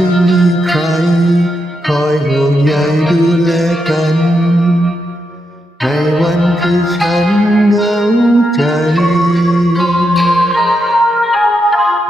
จะมีใคร คอยห่วงใยดูแลกัน ในวันที่ฉันเหงาใจ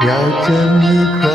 อยากจะมีใคร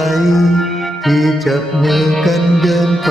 ที่จับมือกันเดินไป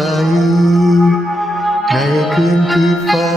ในคืนที่ฟ้า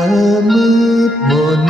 มืดมน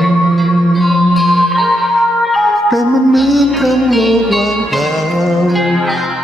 แต่มันเหมือนทำโลกว่างเปล่า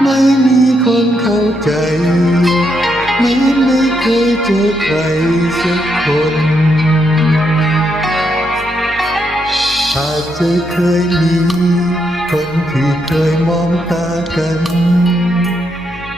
ไม่มี เคยเจอใครสักคนอาจจะเคยมีคนที่เคยมองตากัน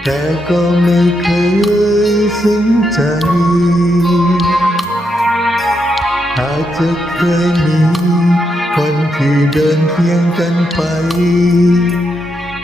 แต่ก็ไม่เคยซึ้งใจ อาจจะเคยมีคนที่เดินเคียงกันไป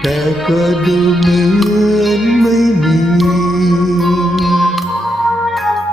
แต่ก็ดูเหมือนไม่มี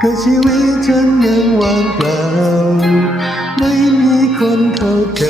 ก็ชีวิตฉันยังว่างเปล่า ไม่มีคนเข้าใจ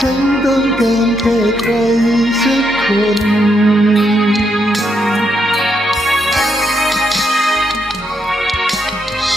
ฉันต้องการแค่ใครสักคน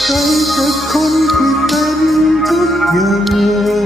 ใครสักคนที่เป็นทุกอย่าง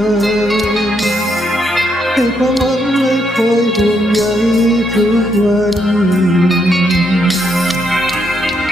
ให้ความหวังและคอยห่วงใยทุกวัน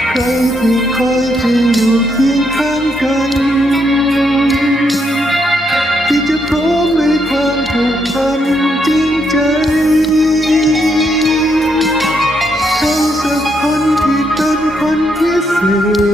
ใครที่คอยจะอยู่เคียงข้างกัน ที่จะพร้อมในความผูกพันจริงใจใครสักคนที่เป็นคนพิเศษ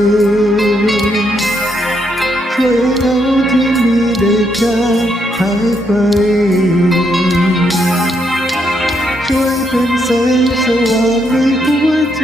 แสงสว่างในหัวใจ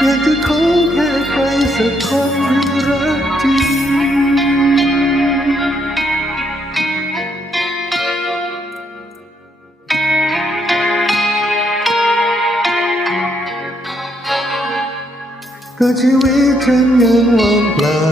อยากจะขอแค่ใครสักคนรักจริงก็ชีวิตฉันยังว่างเปล่า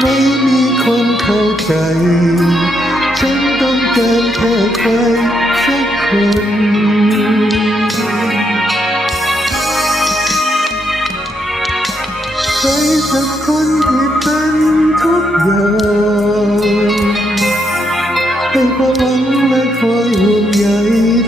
ไม่มีคนเข้าใจ ฉันต้องการแค่ใคร ใครสักคนที่เป็นทุกอย่างให้ความหวังและคอยห่วงใย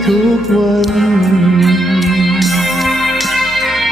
ทุกวัน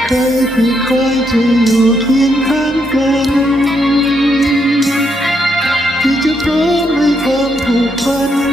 ใครที่คอยจะอยู่เคียงข้างกันที่จะพร้อมให้ความผูกพัน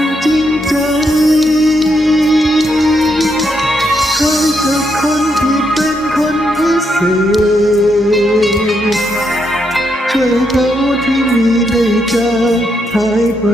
เศษช่วยเขาที่มีได้จะหายไป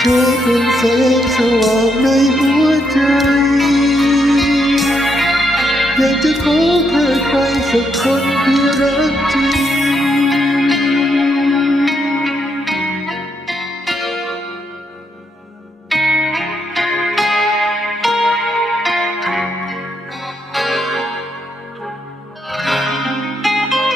ช่วยเป็นแสงสว่างในหัวใจ อยากจะขอแค่ใครสักคนที่